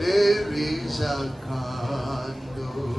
There is a candle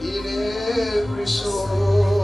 in every soul.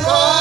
가.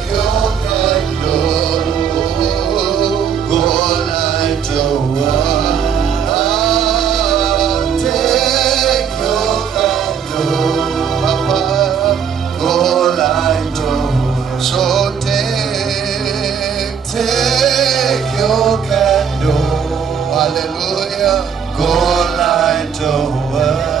Hallelujah, go light your world.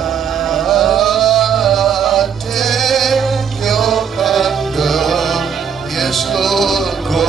Take your candle, yes, Lord, go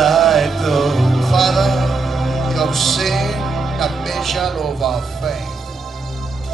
light the Father, you have seen the measure of our faith.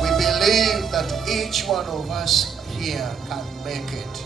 We believe that each one of us here can make it.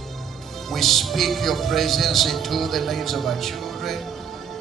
We speak your presence into the lives of our children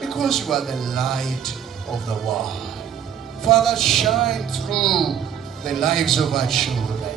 because you are the light of the world. Father, shine through the lives of our children.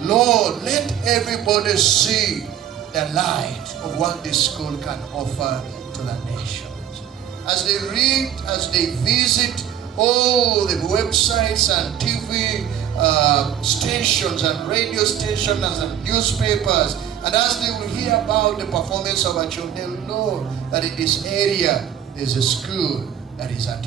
Lord, let everybody see the light of what this school can offer to the nations. As they read, as they visit all the websites and TV uh, stations and radio stations and newspapers, and as they will hear about the performance of our children, they will know that in this area there's a school that is at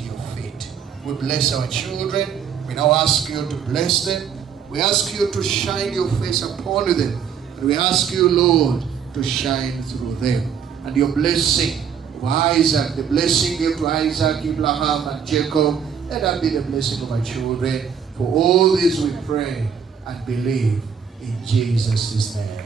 your feet. We bless our children. We now ask you to bless them. We ask you to shine your face upon them. And we ask you, Lord, to shine through them. And your blessing of Isaac, the blessing given to Isaac, Abraham, and Jacob, let that be the blessing of our children. For all this we pray and believe in Jesus' name.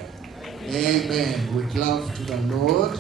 Amen. We love to the Lord.